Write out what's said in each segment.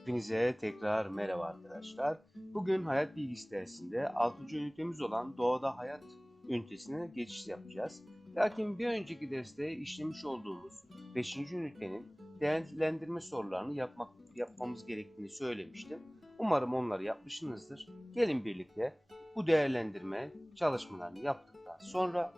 Hepinize tekrar merhaba arkadaşlar. Bugün hayat bilgisi dersinde 6. ünitemiz olan doğada hayat ünitesine geçiş yapacağız. Lakin bir önceki derste işlemiş olduğumuz 5. ünitenin değerlendirme sorularını yapmak yapmamız gerektiğini söylemiştim. Umarım onları yapmışsınızdır. Gelin birlikte bu değerlendirme çalışmalarını yaptıktan sonra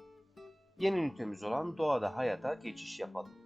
yeni ünitemiz olan doğada hayata geçiş yapalım.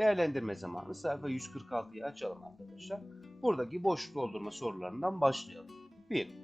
Değerlendirme zamanı sayfa 146'yı açalım arkadaşlar. Buradaki boşluk doldurma sorularından başlayalım. 1.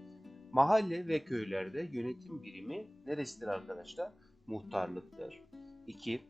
Mahalle ve köylerde yönetim birimi neresidir arkadaşlar? Muhtarlıktır. 2.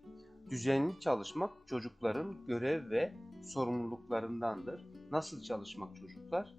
Düzenli çalışmak çocukların görev ve sorumluluklarındandır. Nasıl çalışmak çocuklar?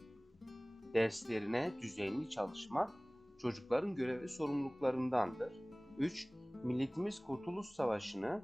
Derslerine düzenli çalışmak çocukların görev ve sorumluluklarındandır. 3. Milletimiz Kurtuluş Savaşı'nı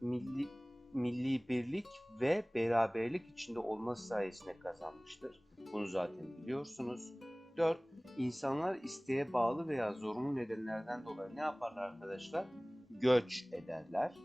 milli milli birlik ve beraberlik içinde olması sayesinde kazanmıştır. Bunu zaten biliyorsunuz. 4. İnsanlar isteğe bağlı veya zorunlu nedenlerden dolayı ne yaparlar arkadaşlar? Göç ederler.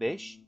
5.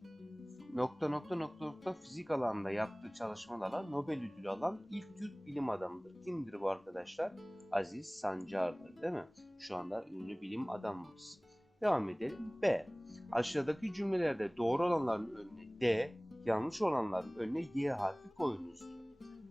Nokta nokta nokta nokta fizik alanda yaptığı çalışmalarla Nobel ödülü alan ilk Türk bilim adamıdır. Kimdir bu arkadaşlar? Aziz Sancar'dır değil mi? Şu anda ünlü bilim adamımız. Devam edelim. B. Aşağıdaki cümlelerde doğru olanların önüne D, yanlış olanların önüne Y harfi koyunuz.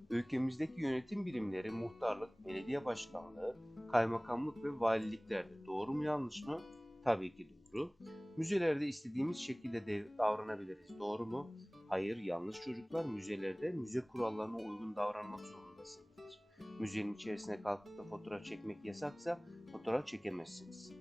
Ülkemizdeki yönetim birimleri muhtarlık, belediye başkanlığı, kaymakamlık ve valiliklerdir. Doğru mu yanlış mı? Tabii ki doğru. Müzelerde istediğimiz şekilde de davranabiliriz. Doğru mu? Hayır, yanlış çocuklar. Müzelerde müze kurallarına uygun davranmak zorundasınız. Müzenin içerisine kalkıp da fotoğraf çekmek yasaksa fotoğraf çekemezsiniz.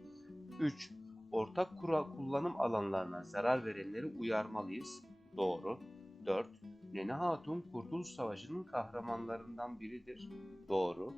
3. Ortak kural kullanım alanlarına zarar verenleri uyarmalıyız. Doğru. 4. Nene Hatun Kurtuluş Savaşı'nın kahramanlarından biridir. Doğru.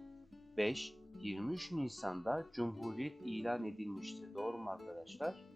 5. 23 Nisan'da Cumhuriyet ilan edilmiştir. Doğru mu arkadaşlar?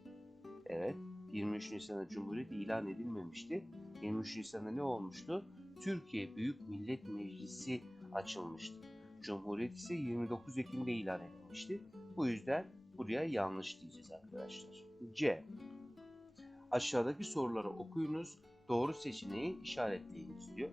Evet. 23 Nisan'da Cumhuriyet ilan edilmemişti. 23 Nisan'da ne olmuştu? Türkiye Büyük Millet Meclisi açılmıştı. Cumhuriyet ise 29 Ekim'de ilan edilmişti. Bu yüzden buraya yanlış diyeceğiz arkadaşlar. C. Aşağıdaki soruları okuyunuz. Doğru seçeneği işaretleyiniz diyor.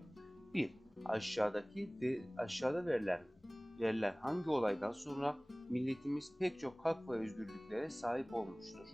1. Aşağıdaki ve aşağıda verilen verilen hangi olaydan sonra milletimiz pek çok hak ve özgürlüklere sahip olmuştur?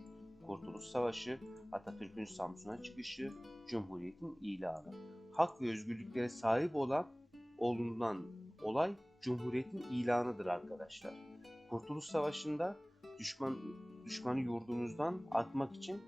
Kurtuluş Savaşı, Atatürk'ün Samsun'a çıkışı, Cumhuriyet'in ilanı. Hak ve özgürlüklere sahip olan olunan olay Cumhuriyet'in ilanıdır arkadaşlar. Kurtuluş Savaşı'nda düşman düşmanı yurdunuzdan atmak için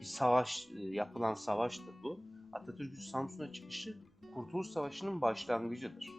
bir savaş e, yapılan savaştır bu. Atatürk'ün Samsun'a çıkışı Kurtuluş Savaşı'nın başlangıcıdır.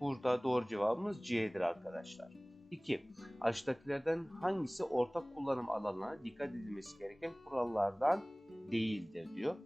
Burada doğru cevabımız C'dir arkadaşlar. 2. Aşağıdakilerden hangisi ortak kullanım alanlarına dikkat edilmesi gereken kurallardan değildir diyor.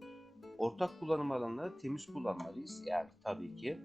Ortak kullanım alanları temiz kullanmalıyız. Yani tabii ki.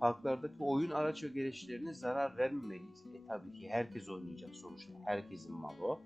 Parklardaki oyun araç ve gereçlerine zarar vermemeliyiz. E tabii ki herkes oynayacak sonuçta. Herkesin malı o.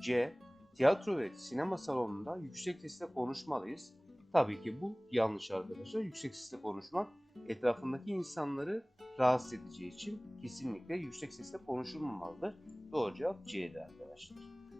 C. Tiyatro ve sinema salonunda yüksek sesle konuşmalıyız. Tabii ki bu yanlış arkadaşlar. Yüksek sesle konuşmak etrafındaki insanları rahatsız edeceği için kesinlikle yüksek sesle konuşulmamalıdır. Doğru cevap C'dir arkadaşlar.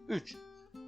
3.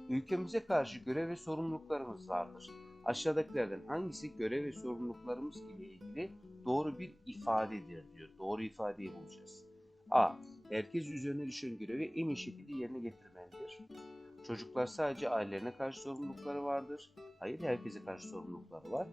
Ülkemize karşı görev ve sorumluluklarımız vardır. Aşağıdakilerden hangisi görev ve sorumluluklarımız ile ilgili doğru bir ifadedir diyor. Doğru ifadeyi bulacağız. A. Herkes üzerine düşen görevi en iyi şekilde yerine getirmelidir. Çocuklar sadece ailelerine karşı sorumlulukları vardır. Hayır, herkese karşı sorumlulukları var.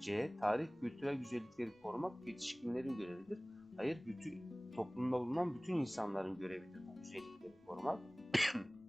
C. Tarih, kültürel güzellikleri korumak yetişkinlerin görevidir. Hayır, bütün toplumda bulunan bütün insanların görevidir bu güzellikleri korumak.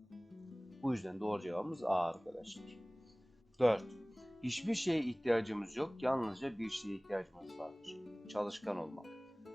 bu yüzden doğru cevabımız A arkadaşlar. 4. Hiçbir şeye ihtiyacımız yok, yalnızca bir şeye ihtiyacımız vardır. Çalışkan olmak.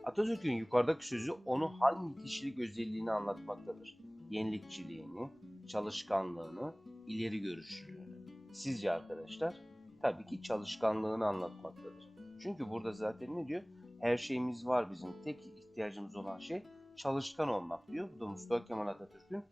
Atatürk'ün yukarıdaki sözü onu hangi kişilik özelliğini anlatmaktadır? Yenilikçiliğini, çalışkanlığını, ileri görüşlülüğünü. Sizce arkadaşlar? Tabii ki çalışkanlığını anlatmaktadır. Çünkü burada zaten ne diyor? Her şeyimiz var bizim. Tek ihtiyacımız olan şey çalışkan olmak diyor. Bu da Mustafa Kemal Atatürk'ün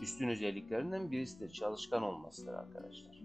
üstün özelliklerinden birisidir. Çalışkan olmasıdır arkadaşlar.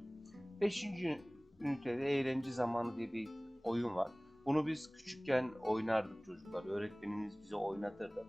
Beşinci ünitede eğlence zamanı diye bir oyun var. Bunu biz küçükken oynardık çocuklar. Öğretmenimiz bize oynatırdı.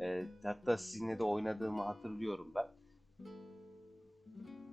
E, hatta sizinle de oynadığımı hatırlıyorum ben.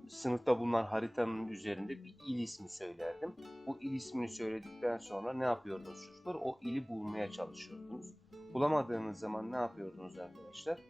sınıfta bulunan haritanın üzerinde bir il ismi söylerdim. Bu il ismini söyledikten sonra ne yapıyordunuz çocuklar? O ili bulmaya çalışıyordunuz. Bulamadığınız zaman ne yapıyordunuz arkadaşlar?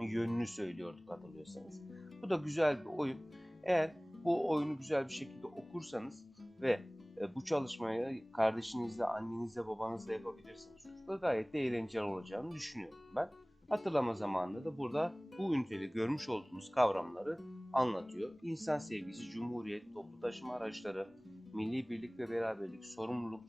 Yönünü söylüyorduk hatırlıyorsanız. Bu da güzel bir oyun. Eğer bu oyunu güzel bir şekilde okursanız ve e, bu çalışmayı kardeşinizle, annenizle, babanızla yapabilirsiniz çocuklar. Gayet de eğlenceli olacağını düşünüyorum ben. Hatırlama zamanında da burada bu ünitede görmüş olduğumuz kavramları anlatıyor. İnsan sevgisi, cumhuriyet, toplu taşıma araçları, milli birlik ve beraberlik, sorumluluk,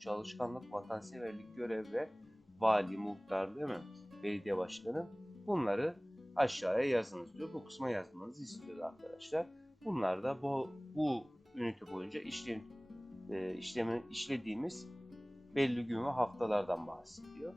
çalışkanlık, vatanseverlik, görev ve vali, muhtar değil mi? Belediye başkanı. Bunları aşağıya yazınız diyor. Bu kısma yazmanızı istiyor arkadaşlar. Bunlar da bu, bu ünite boyunca işlem, e, işlemi, işlediğimiz belli gün ve haftalardan bahsediyor.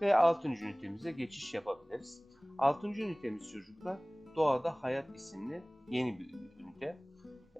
Ve 6. ünitemize geçiş yapabiliriz. 6. ünitemiz çocuklar Doğada Hayat isimli yeni bir ünite.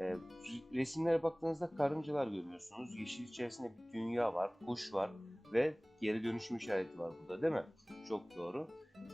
E, resimlere baktığınızda karıncalar görüyorsunuz. Yeşil içerisinde bir dünya var, kuş var ve geri dönüşüm işareti var burada değil mi? Çok doğru.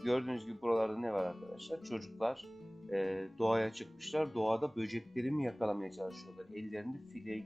Gördüğünüz gibi buralarda ne var arkadaşlar? Çocuklar e, doğaya çıkmışlar. Doğada böcekleri mi yakalamaya çalışıyorlar? Ellerinde file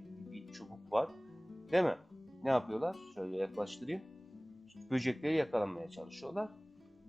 çubuk var. Değil mi? Ne yapıyorlar? Şöyle yaklaştırayım. Böcekleri yakalamaya çalışıyorlar.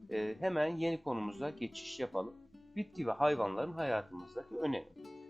E, hemen yeni konumuza geçiş yapalım. Bitki ve hayvanların hayatımızdaki önemi.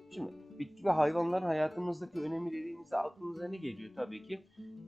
Şimdi bitki ve hayvanların hayatımızdaki önemi dediğinizde aklınıza ne geliyor tabii ki?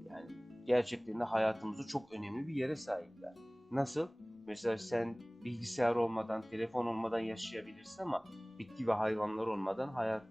Yani gerçekten de hayatımızda çok önemli bir yere sahipler. Nasıl? Mesela sen bilgisayar olmadan, telefon olmadan yaşayabilirsin ama bitki ve hayvanlar olmadan hayat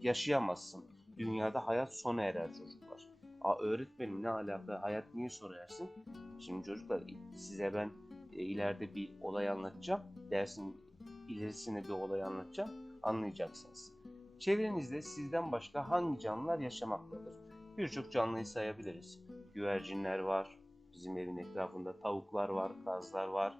yaşayamazsın. Dünyada hayat sona erer çocuklar. Aa öğretmenim ne alaka? Hayat niye sona ersin? Şimdi çocuklar size ben e, ileride bir olay anlatacağım. Dersin ilerisinde bir olay anlatacağım. Anlayacaksınız. Çevrenizde sizden başka hangi canlılar yaşamaktadır? Birçok canlıyı sayabiliriz. Güvercinler var, bizim evin etrafında tavuklar var, kazlar var,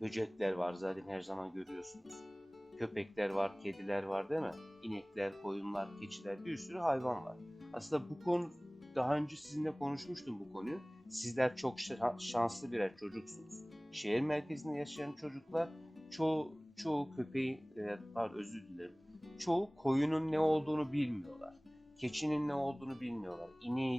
böcekler var zaten her zaman görüyorsunuz. Köpekler var, kediler var değil mi? İnekler, koyunlar, keçiler bir sürü hayvan var. Aslında bu konu daha önce sizinle konuşmuştum bu konuyu. Sizler çok şanslı birer çocuksunuz. Şehir merkezinde yaşayan çocuklar çoğu çoğu köpeği e, pardon özür dilerim. Çoğu koyunun ne olduğunu bilmiyorlar. Keçinin ne olduğunu bilmiyorlar. İneği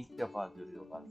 ilk defa görüyorlar.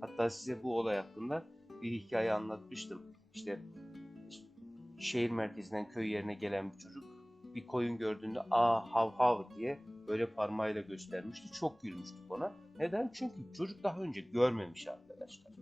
Hatta size bu olay hakkında bir hikaye anlatmıştım. İşte şehir merkezinden köy yerine gelen bir çocuk bir koyun gördüğünde aa hav hav diye böyle parmağıyla göstermişti. Çok gülmüştük ona. Neden? Çünkü çocuk daha önce görmemiş arkadaşlar.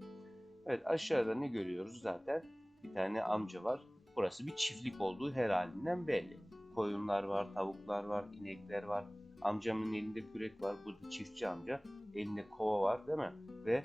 Evet aşağıda ne görüyoruz zaten? Bir tane amca var. Burası bir çiftlik olduğu her halinden belli. Koyunlar var, tavuklar var, inekler var. Amcamın elinde kürek var. Burada çiftçi amca. Elinde kova var değil mi? Ve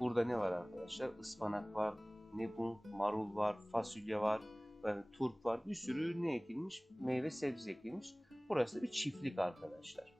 burada ne var arkadaşlar? Ispanak var, ne bu? Marul var, fasulye var, yani turp var. Bir sürü ne ekilmiş? Meyve sebze ekilmiş. Burası da bir çiftlik arkadaşlar.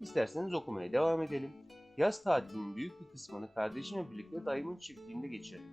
İsterseniz okumaya devam edelim. Yaz tatilinin büyük bir kısmını kardeşimle birlikte dayımın çiftliğinde geçirdim.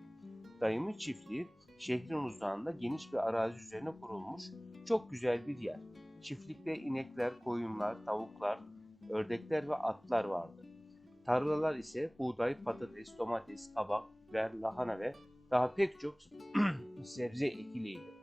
Dayımın çiftliği şehrin uzağında geniş bir arazi üzerine kurulmuş çok güzel bir yer. Çiftlikte inekler, koyunlar, tavuklar, ördekler ve atlar vardı. Tarlalar ise buğday, patates, domates, kabak, biber, lahana ve daha pek çok sebze ekiliydi.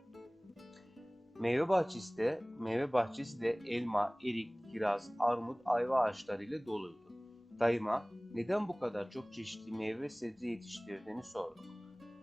Meyve bahçesi de, meyve bahçesi de elma, erik, kiraz, armut, ayva ağaçlarıyla doluydu. Dayıma neden bu kadar çok çeşitli meyve ve sebze yetiştirdiğini sordum.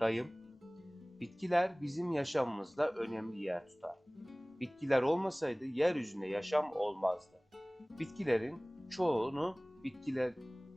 Dayım, bitkiler bizim yaşamımızda önemli yer tutar. Bitkiler olmasaydı yeryüzünde yaşam olmazdı. Bitkilerin çoğunu, bitkiler,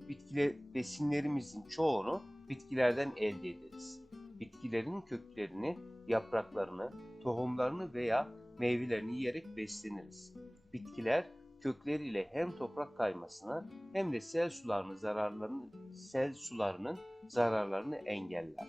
bitkiler besinlerimizin çoğunu bitkilerden elde ederiz. Bitkilerin köklerini, yapraklarını, tohumlarını veya meyvelerini yiyerek besleniriz. Bitkiler kökleriyle hem toprak kaymasını hem de sel sularının zararlarını sel sularının zararlarını engeller.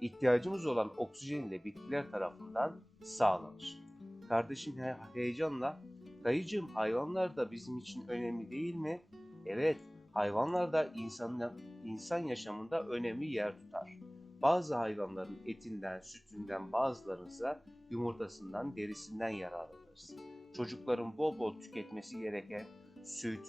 İhtiyacımız olan oksijen ile bitkiler tarafından sağlanır. Kardeşim he- heyecanla Dayıcığım hayvanlar da bizim için önemli değil mi? Evet, hayvanlar da insan, insan yaşamında önemli yer tutar. Bazı hayvanların etinden, sütünden, bazılarının ise yumurtasından, derisinden yararlanırız. Çocukların bol bol tüketmesi gereken süt,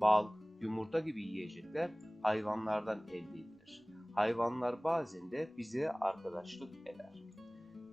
bal, yumurta gibi yiyecekler hayvanlardan elde edilir. Hayvanlar bazen de bize arkadaşlık eder.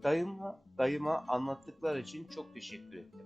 Dayıma, dayıma anlattıkları için çok teşekkür ettim.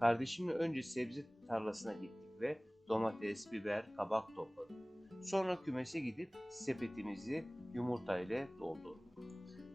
Kardeşimle önce sebze tarlasına gittik. ve domates, biber, kabak topladık. Sonra kümese gidip sepetimizi yumurta ile doldurduk.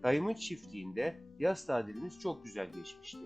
Dayımın çiftliğinde yaz tatilimiz çok güzel geçmişti.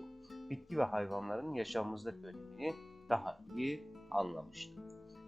Bitki ve hayvanların yaşamımızdaki önemini daha iyi anlamıştım.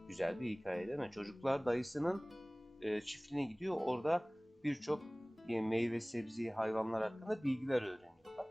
Güzel bir hikaye değil mi? Çocuklar dayısının e, çiftliğine gidiyor. Orada birçok e, meyve, sebze, hayvanlar hakkında bilgiler öğreniyorlar.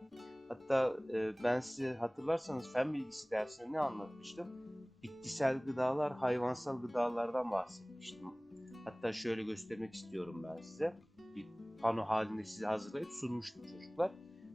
Hatta e, ben size hatırlarsanız fen bilgisi dersinde ne anlatmıştım? Bitkisel gıdalar, hayvansal gıdalardan bahsetmiştim. Hatta şöyle göstermek istiyorum ben size. Bir pano halinde size hazırlayıp sunmuştum çocuklar.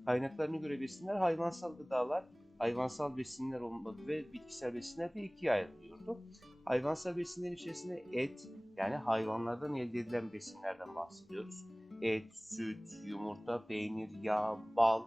Kaynaklarına göre besinler hayvansal gıdalar, hayvansal besinler olmak ve bitkisel besinler de ikiye ayrılıyordu. Hayvansal besinlerin içerisinde et yani hayvanlardan elde edilen besinlerden bahsediyoruz. Et, süt, yumurta, peynir, yağ, bal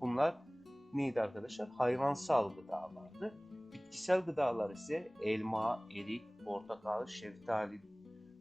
bunlar neydi arkadaşlar? Hayvansal gıdalardı. Bitkisel gıdalar ise elma, erik, portakal, şeftali,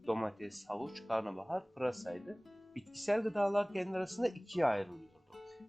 domates, havuç, karnabahar, pırasaydı. Bitkisel gıdalar kendi arasında ikiye ayrılıyordu.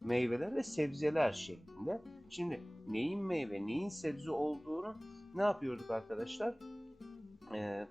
Meyveler ve sebzeler şeklinde. Şimdi neyin meyve, neyin sebze olduğunu ne yapıyorduk arkadaşlar? Ee,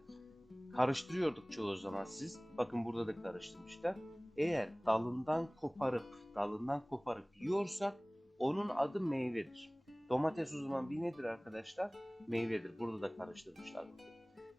karıştırıyorduk çoğu zaman siz. Bakın burada da karıştırmışlar. Eğer dalından koparıp, dalından koparıp yiyorsak onun adı meyvedir. Domates o zaman bir nedir arkadaşlar? Meyvedir. Burada da karıştırmışlar.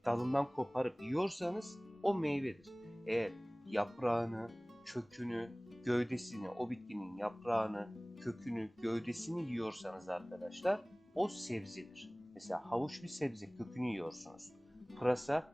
Dalından koparıp yiyorsanız o meyvedir. Eğer yaprağını, kökünü, gövdesini, o bitkinin yaprağını, kökünü, gövdesini yiyorsanız arkadaşlar o sebzedir. Mesela havuç bir sebze, kökünü yiyorsunuz. Pırasa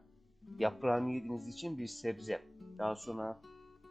yaprağını yediğiniz için bir sebze. Daha sonra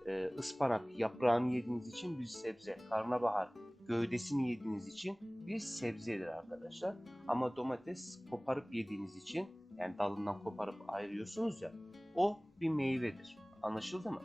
e, ıspanak yaprağını yediğiniz için bir sebze. Karnabahar gövdesini yediğiniz için bir sebzedir arkadaşlar. Ama domates koparıp yediğiniz için yani dalından koparıp ayırıyorsunuz ya o bir meyvedir. Anlaşıldı mı?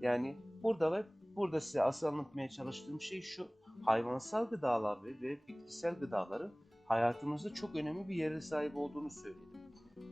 Yani burada ve burada size asıl anlatmaya çalıştığım şey şu. Hayvansal gıdalar ve, ve bitkisel gıdaların hayatımızda çok önemli bir yere sahip olduğunu söyledim.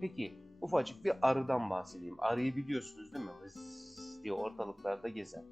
Peki ufacık bir arıdan bahsedeyim. Arıyı biliyorsunuz değil mi? Vız diye ortalıklarda gezen.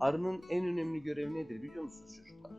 Arının en önemli görevi nedir biliyor musunuz çocuklar?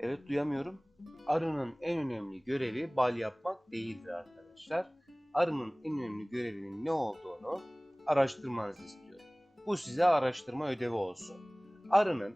Evet duyamıyorum. Arının en önemli görevi bal yapmak değildir arkadaşlar. Arının en önemli görevinin ne olduğunu araştırmanızı istiyorum. Bu size araştırma ödevi olsun. Arının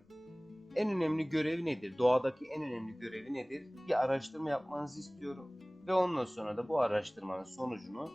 en önemli görevi nedir? Doğadaki en önemli görevi nedir? Bir araştırma yapmanızı istiyorum. Ve ondan sonra da bu araştırmanın sonucunu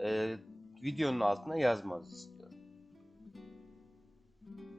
e, videonun altına yazmanızı istiyorum.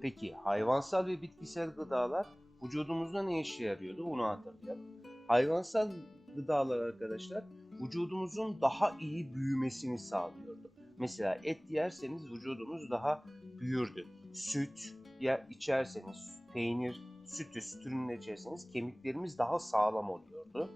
Peki hayvansal ve bitkisel gıdalar vücudumuzda ne işe yarıyordu? Bunu hatırlayalım. Hayvansal gıdalar arkadaşlar vücudumuzun daha iyi büyümesini sağlıyordu. Mesela et yerseniz vücudumuz daha büyürdü. Süt ya içerseniz, peynir, sütü, süt ürünleri içerseniz kemiklerimiz daha sağlam oluyordu.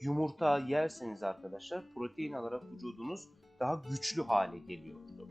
Yumurta yerseniz arkadaşlar protein alarak vücudunuz daha güçlü hale geliyordu.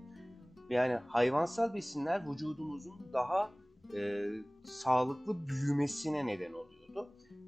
Yani hayvansal besinler vücudumuzun daha e, sağlıklı büyümesine neden oluyordu.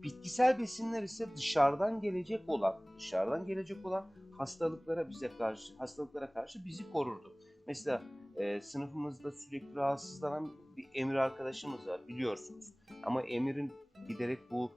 Bitkisel besinler ise dışarıdan gelecek olan, dışarıdan gelecek olan hastalıklara bize karşı, hastalıklara karşı bizi korurdu. Mesela e, sınıfımızda sürekli rahatsızlanan bir Emir arkadaşımız var biliyorsunuz. Ama Emir'in giderek bu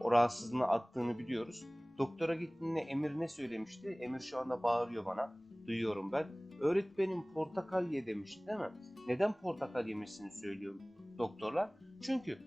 o rahatsızlığını attığını biliyoruz. Doktora gittiğinde Emir ne söylemişti? Emir şu anda bağırıyor bana. Duyuyorum ben. Öğretmenim portakal ye demişti değil mi? Neden portakal yemesini söylüyor doktorlar? Çünkü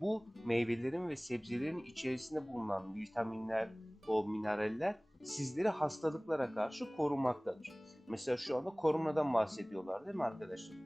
bu meyvelerin ve sebzelerin içerisinde bulunan vitaminler, o mineraller sizleri hastalıklara karşı korumaktadır. Mesela şu anda koronadan bahsediyorlar değil mi arkadaşlar?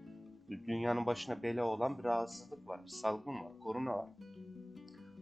Dünyanın başına bela olan bir rahatsızlık var, bir salgın var, korona var.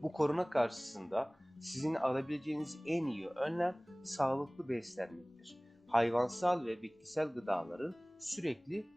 Bu korona karşısında sizin alabileceğiniz en iyi önlem sağlıklı beslenmektir. Hayvansal ve bitkisel gıdaların sürekli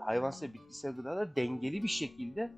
hayvansal ve bitkisel gıdaları dengeli bir şekilde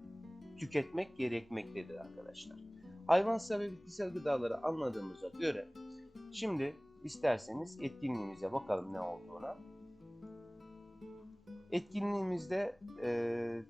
tüketmek gerekmektedir arkadaşlar. Hayvansal ve bitkisel gıdaları anladığımıza göre şimdi isterseniz etkinliğimize bakalım ne olduğuna. Etkinliğimizde e,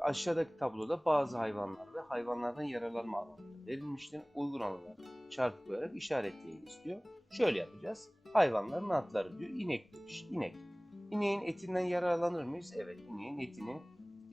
aşağıdaki tabloda bazı hayvanlar ve hayvanlardan yararlanma alanları verilmiştir. Uygun alanlar çarpı koyarak işaretleyin istiyor. Şöyle yapacağız. Hayvanların adları diyor. İnek demiş. İnek. İneğin etinden yararlanır mıyız? Evet. İneğin etini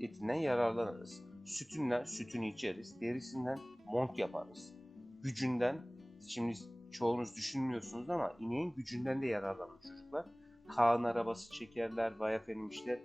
etinden yararlanırız. Sütünden sütünü içeriz. Derisinden mont yaparız. Gücünden şimdi çoğunuz düşünmüyorsunuz ama ineğin gücünden de yararlanın çocuklar. Kaan arabası çekerler, vay efendim işte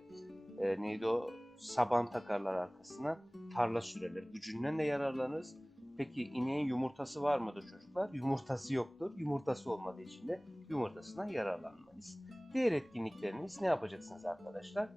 e, neydi o saban takarlar arkasına, tarla sürerler. Gücünden de yararlanırız. Peki ineğin yumurtası var mıdır çocuklar? Yumurtası yoktur. Yumurtası olmadığı için de yumurtasından yararlanmayız. Diğer etkinlikleriniz ne yapacaksınız arkadaşlar?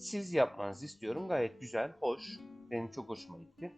Siz yapmanızı istiyorum. Gayet güzel, hoş. Benim çok hoşuma gitti.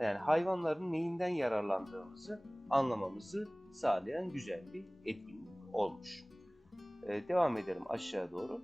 Yani hayvanların neyinden yararlandığımızı anlamamızı sağlayan güzel bir etkinlik olmuş. Ee, devam edelim aşağı doğru.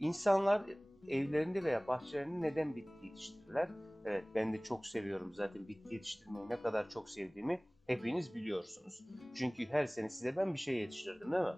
İnsanlar evlerinde veya bahçelerinde neden bitki yetiştirirler? Evet ben de çok seviyorum zaten bitki yetiştirmeyi ne kadar çok sevdiğimi hepiniz biliyorsunuz. Çünkü her sene size ben bir şey yetiştirdim değil mi?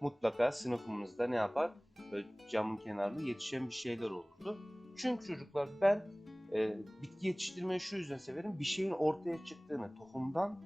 Mutlaka sınıfımızda ne yapar? Böyle camın kenarında yetişen bir şeyler olurdu. Çünkü çocuklar ben e, bitki yetiştirmeyi şu yüzden severim. Bir şeyin ortaya çıktığını, tohumdan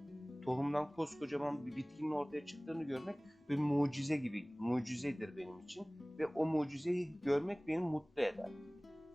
tohumdan koskocaman bir bitkinin ortaya çıktığını görmek bir mucize gibi, mucizedir benim için. Ve o mucizeyi görmek beni mutlu eder.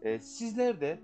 E, sizler de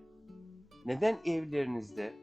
neden evlerinizde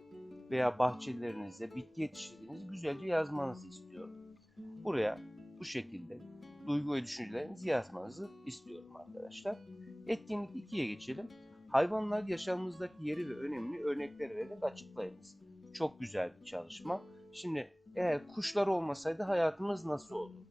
veya bahçelerinizde bitki yetiştirdiğinizi güzelce yazmanızı istiyorum. Buraya bu şekilde duygu ve düşüncelerinizi yazmanızı istiyorum arkadaşlar. Etkinlik 2'ye geçelim. Hayvanlar yaşamımızdaki yeri ve önemini örnekler vererek açıklayınız. Çok güzel bir çalışma. Şimdi eğer kuşlar olmasaydı hayatımız nasıl olurdu?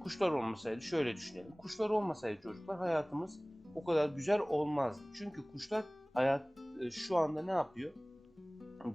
Kuşlar olmasaydı şöyle düşünelim. Kuşlar olmasaydı çocuklar hayatımız o kadar güzel olmazdı. Çünkü kuşlar hayat e, şu anda ne yapıyor?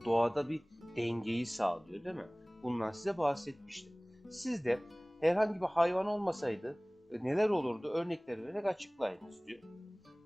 Doğada bir dengeyi sağlıyor değil mi? Bundan size bahsetmiştim. Siz de herhangi bir hayvan olmasaydı e, neler olurdu örnekleri vererek açıklayınız diyor.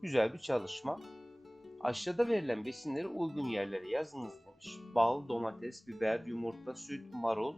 Güzel bir çalışma. Aşağıda verilen besinleri uygun yerlere yazınız demiş. Bal, domates, biber, yumurta, süt, marul,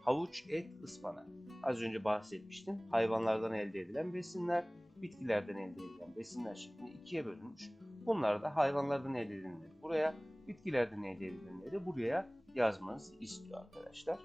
havuç, et, ıspanak. Az önce bahsetmiştim. Hayvanlardan elde edilen besinler, bitkilerden elde edilen besinler şeklinde ikiye bölünmüş. Bunlar da hayvanlardan elde edilenleri buraya, bitkilerden elde edilenleri buraya yazmanızı istiyor arkadaşlar.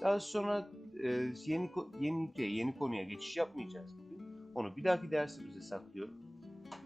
Daha sonra yeni ko- yeni ülkeye, yeni konuya geçiş yapmayacağız bugün. Onu bir dahaki dersimize saklıyorum.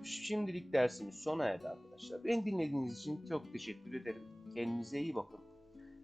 Şimdilik dersimiz sona erdi arkadaşlar. Beni dinlediğiniz için çok teşekkür ederim. Kendinize iyi bakın.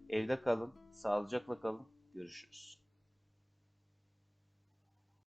Evde kalın, sağlıcakla kalın. Görüşürüz.